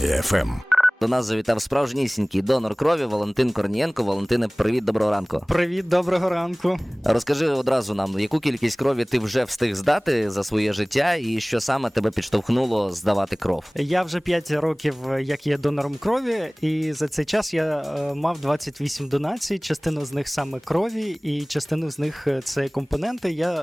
Армія ФМ. До нас завітав справжнісінький донор крові Валентин Корнієнко. Валентине, привіт, доброго ранку. Привіт, доброго ранку. Розкажи одразу нам, яку кількість крові ти вже встиг здати за своє життя, і що саме тебе підштовхнуло здавати кров? Я вже 5 років як є донором крові, і за цей час я е, мав 28 донацій. Частину з них саме крові, і частину з них е, це компоненти. Я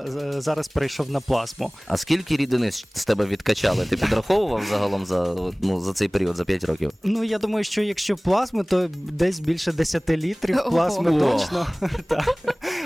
е, зараз перейшов на плазму. А скільки рідини з тебе відкачали? Ти підраховував загалом за ну за цей період, за 5 років? Ну я думаю, що якщо плазми, то десь більше 10 літрів плазми Ого. точно.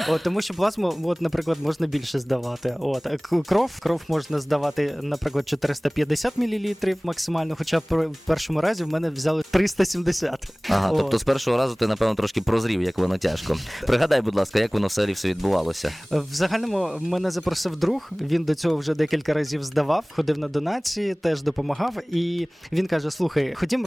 От, тому що плазму, от, наприклад, можна більше здавати. От кров, кров можна здавати, наприклад, 450 мл максимально. Хоча в в першому разі в мене взяли 370. Ага, От. тобто з першого разу ти напевно трошки прозрів, як воно тяжко. Пригадай, будь ласка, як воно взагалі все відбувалося? В загальному мене запросив друг. Він до цього вже декілька разів здавав, ходив на донації, теж допомагав. І він каже: Слухай, ходім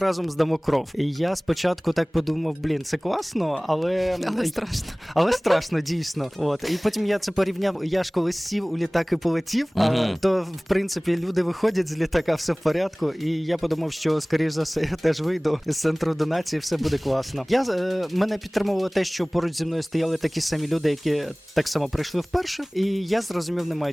разом здамо кров. І я спочатку так подумав: блін, це класно, але Але страшно. але страшно, дійсно. От і потім я це порівняв. Я ж коли сів у літак і полетів, а, то в принципі люди виходять з літака, все в порядку. І я подумав, що скоріш за все я теж вийду з центру донації, все буде класно. Я е, мене підтримувало те, що поруч зі мною стояли такі самі люди, які так само прийшли вперше. І я зрозумів, немає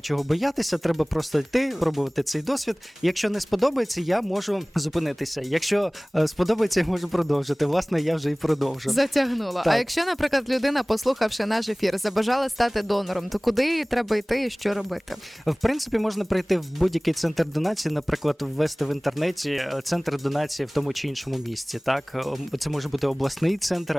чого боятися. Треба просто йти, пробувати цей досвід. Якщо не сподобається, я можу зупинитися. Якщо е, сподобається, я можу продовжити. Власне, я вже і продовжу. Затягнуло. Так. А якщо, наприклад, людина, послухавши наш ефір, забажала стати донором, то куди треба йти і що робити? В принципі, можна прийти в будь-який центр донації, наприклад, ввести в інтернеті е, центр донації в тому чи іншому місці. Так Е, це може бути обласний центр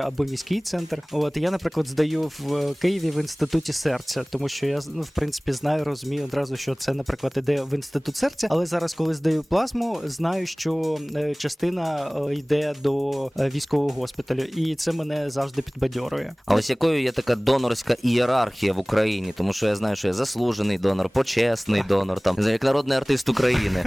або міський центр. От я, наприклад, здаю в Києві в інституті серця, тому що я ну, в принципі знаю, розумію одразу, що це, наприклад, іде в інститут серця. Але зараз, коли здаю плазму, знаю, що е, частина е, йде до е, військового госпіталю, і це мене завжди підбадьорює. А ось якою є така донорська ієрархія в Україні? Тому що я знаю, що є заслужений донор, почесний донор, там як народний артист України.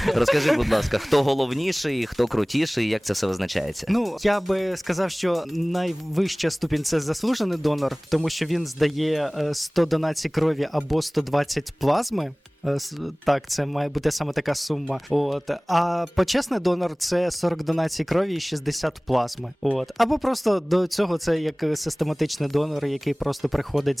Розкажи, будь ласка, хто головніший, хто крутіший, як це все визначається? Ну я би сказав, що найвища ступінь це заслужений донор, тому що він здає е, 100 донацій крові або 120 плазми. Е, Так, це має бути саме така сума. От а почесний донор це 40 донацій крові і 60 плазми. От або просто до цього це як систематичний донор, який просто приходить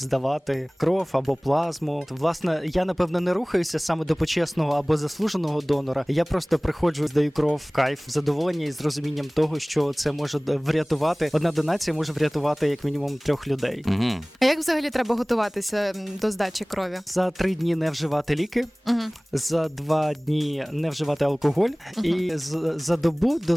здавати кров або плазму. Власне, я напевно не рухаюся саме до почесного або заслуженого донора. Я просто приходжу, здаю кров в кайф, в задоволення і з розумінням того, що це може врятувати. Одна донація може врятувати як мінімум трьох людей. Угу. А як взагалі треба готуватися до здачі крові? За три дні не вживати ліки. Угу. За два дні не вживати алкоголь, і з, за добу до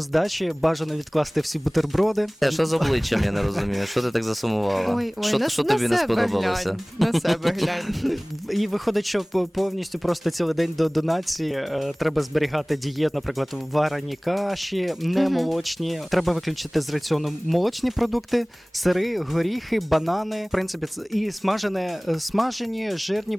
здачі бажано відкласти всі бутерброди. Е, Що з обличчям, я не розумію. Що ти так засумувала? Ой, ой, що на, що на тобі не сподобалося? Глянь, на себе глянь. І виходить, що повністю просто цілий день до донації е, треба зберігати дієт, наприклад, варені каші, не Мгм. молочні. Треба виключити з раціону молочні продукти, сири, горіхи, банани. В принципі, це і смажене, е, смажені, жирні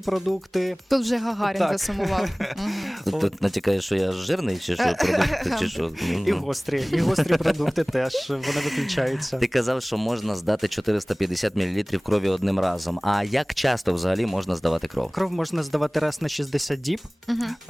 продукти. Тут вже Гагарін Так. засумував. Тут, тут натякає, що я жирний чи що продукти, чи що. І гострі, і гострі продукти теж вони виключаються. Ти казав, що можна здати 450 мл крові одним разом. А як часто взагалі можна здавати кров? Кров можна здавати раз на 60 діб.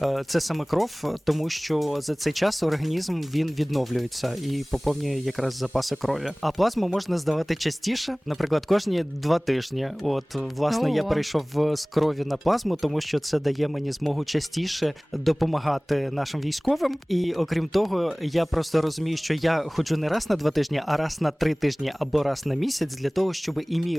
Е, Це саме кров, тому що за цей час організм він відновлюється і поповнює якраз запаси крові. А плазму можна здавати частіше, наприклад, кожні два тижні. От власне я Ого. перейшов з крові на плазму, тому що це дає мені змогу частіше допомагати нашим військовим. І окрім того, я просто розумію, що я ходжу не раз на два тижні, а раз на три тижні або раз на місяць для того, щоб і мій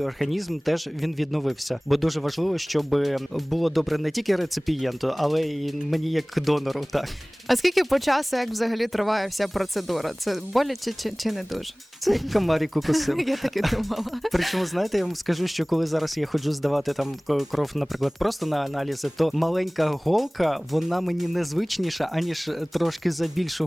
організм теж він відновився. Бо дуже важливо, щоб було добре не тільки реципієнту, але й мені як донору. Так А скільки по часу, як взагалі триває вся процедура? Це боляче чи, чи не дуже? це як комарик укусив. Я так і думала. Причому, знаєте, я вам скажу, що коли зараз я ходжу здавати там кров, наприклад, просто на аналізи, то маленька голка, вона мені незвичніша, аніж трошки за більшу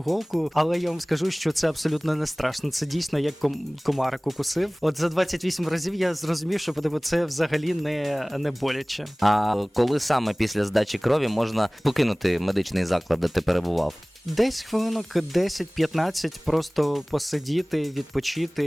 голку. Але я вам скажу, що це абсолютно не страшно. Це дійсно як ком- комарик укусив. От за 28 разів я зрозумів, що подиво, це взагалі не, не боляче. А коли саме після здачі крові можна покинути медичний заклад, де ти love. Десь хвилинок 10-15 просто посидіти, відпочити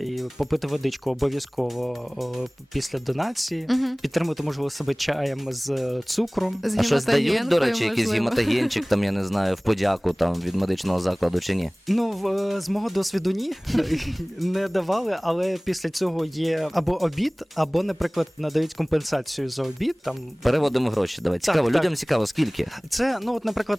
і попити водичку обов'язково о, після донації. Угу. Підтримати, можливо, себе чаєм з цукром. З А щось дають, до речі, якийсь гематогенчик, там я не знаю, в подяку там від медичного закладу чи ні? Ну, в- е, з мого досвіду ні, не давали, але після цього є або обід, або, наприклад, надають компенсацію за обід. Там Переводимо гроші. Давай цікаво. так. Людям цікаво, скільки? це, ну от, наприклад,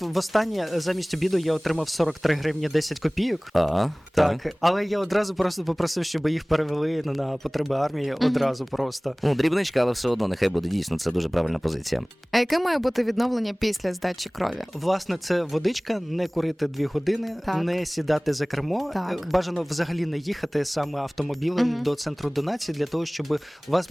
востаннє замість обіду я отримав 43 гривні 10 копійок. А, так. Так, але я одразу просто попросив, щоб їх перевели на потреби армії Мгм. одразу просто. Ну, дрібничка, але все одно нехай буде дійсно. Це дуже правильна позиція. А яке має бути відновлення після здачі крові? Власне, це водичка, не курити дві години, Так. не сідати за кермо. Так. Е, Бажано взагалі не їхати саме автомобілем Мгм. до центру донації для того, щоб у вас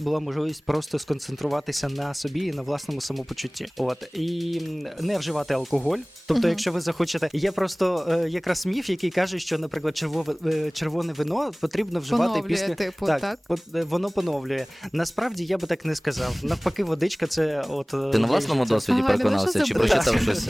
була можливість просто сконцентруватися на собі і на власному самопочутті. От і не вживати алкоголь. Тобто, Мгм. якщо ви захочете, є просто е, якраз міф, який каже, що, наприклад, червове е, червоне вино потрібно вживати Поновлює, після типу, так, так? От, е, воно поновлює. Насправді я би так не сказав. Навпаки, водичка це от е, Ти на власному досвіді Ага, не переконався лише чи це прочитав щось?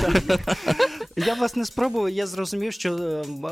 Я власне спробував, я зрозумів, що е, м, е,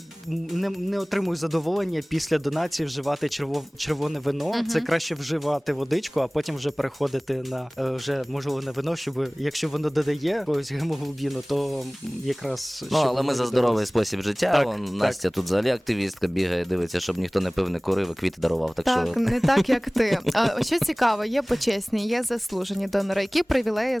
не, не отримую задоволення після донації вживати черво, червоне вино. Мгм. Це краще вживати водичку, а потім вже переходити на е, вже можливо на вино, щоб якщо воно додає якогось гемоглобіну, то якраз Ну, але ми за здоровий спосіб життя. Так, Вон, так. Настя тут взагалі активістка бігає, дивиться, щоб ніхто не пив, не курив, квіти дарував. Так, Так, що не так, як ти. А що цікаво, є почесні, є заслужені донори. Які привілеї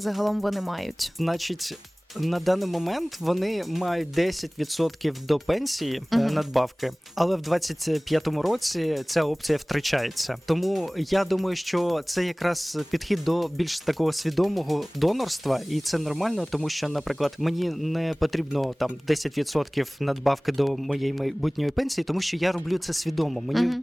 загалом вони мають? Значить. На даний момент вони мають 10% до пенсії Мгм. надбавки, але в 25-му році ця опція втрачається. Тому я думаю, що це якраз підхід до більш такого свідомого донорства, і це нормально, тому що, наприклад, мені не потрібно там 10% надбавки до моєї майбутньої пенсії, тому що я роблю це свідомо. Мені Мгм.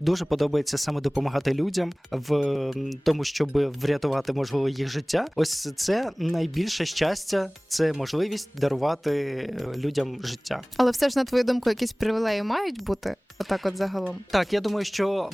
дуже подобається саме допомагати людям в тому, щоб врятувати можливо їх життя. Ось це найбільше щастя, це можливість дарувати е, людям життя. Але все ж, на твою думку, якісь привілеї мають бути? Отак, от загалом. Так, я думаю, що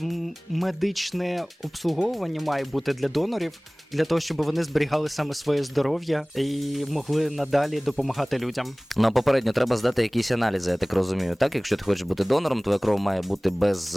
медичне обслуговування має бути для донорів, для того, щоб вони зберігали саме своє здоров'я і могли надалі допомагати людям. ну, попередньо треба здати якісь аналізи, я так розумію. Так, якщо ти хочеш бути донором, твоя кров має бути без,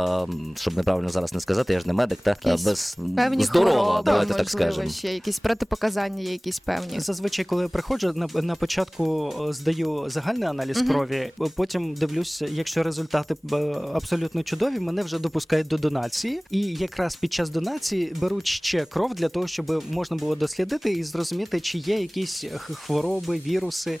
щоб неправильно зараз не сказати, я ж не медик, та а, Якісь без Певні здорова, хвороби, давайте так скажемо. ще якісь протипоказання, є якісь певні. Зазвичай, коли я приходжу, на, на початку е, здаю загальний аналіз Мгм. крові, е, потім дивлюся, якщо результати е, абсолютно чудові, мене вже допускають до донації. І якраз під час донації беруть ще кров для того, щоб можна було дослідити і зрозуміти, чи є якісь хвороби, віруси.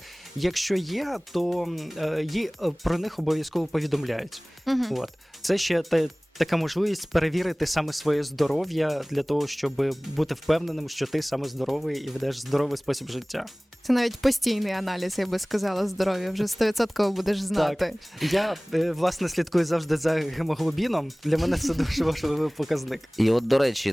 Якщо є, то м, е, е, про них обов'язково повідомляють. Угу. От це ще те. Така можливість перевірити саме своє здоров'я для того, щоб бути впевненим, що ти саме здоровий і ведеш здоровий спосіб життя. Це навіть постійний аналіз, я би сказала, здоров'я. Вже 100% будеш знати. Я е, власне слідкую завжди за гемоглобіном. Для мене це дуже важливий показник. І от, до речі,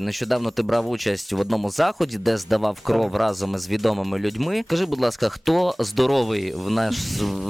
нещодавно ти брав участь в одному заході, де здавав кров Так. разом із відомими людьми. Скажи, будь ласка, хто здоровий в наш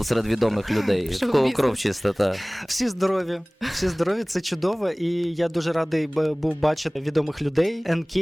серед відомих людей? В кого кров чиста? Та? Всі здорові, всі здорові, це чудово. І я дуже радий був бачити відомих людей. НК,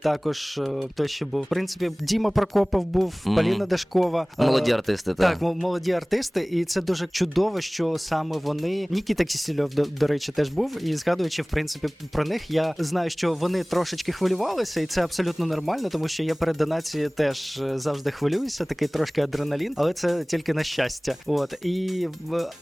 також е, хто ще був. В принципі, Діма Прокопов був, Мгм. Поліна Дашкова. Е, Молоді артисти, та. Так, молоді артисти, і це дуже чудово, що саме вони. Нікіта Кісільов, до, до речі, теж був. І згадуючи, в принципі, про них, я знаю, що вони трошечки хвилювалися, і це абсолютно нормально, тому що я перед донацією теж е, завжди хвилююся, такий трошки адреналін, але це тільки на щастя. От і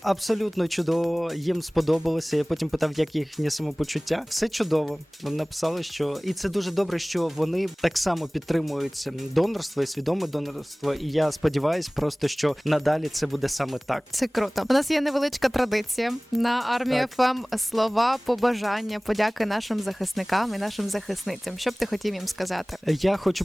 абсолютно чудово їм сподобалося. Я потім питав, як їхнє самопочуття. Все чудово. Вони написали, що і це дуже добре, що вони так само підтримують донорство і свідоме донорство. І я сподіваюся, просто що надалі це буде саме так. Це круто. У нас є невеличка традиція на армії ФМ. Слова, побажання, подяки нашим захисникам і нашим захисницям. Що б ти хотів їм сказати? Я хочу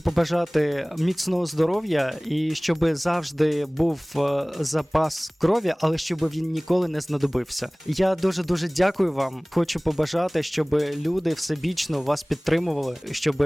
побажати міцного здоров'я і щоб завжди був е, запас крові, але щоб він ніколи не знадобився. Я дуже дуже дякую вам. Хочу побажати, щоб люди всебічно вас підтримували, щоб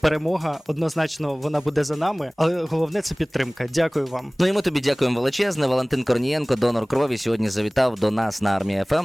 перемога однозначно вона буде за нами. Але головне це підтримка. Дякую вам. Ну і ми тобі дякуємо величезне. Валентин Корнієнко, донор крові, сьогодні завітав до нас на Армії FM.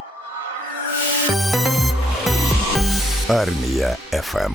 Армія FM.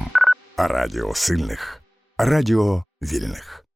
Радіо сильних. Радіо вільних.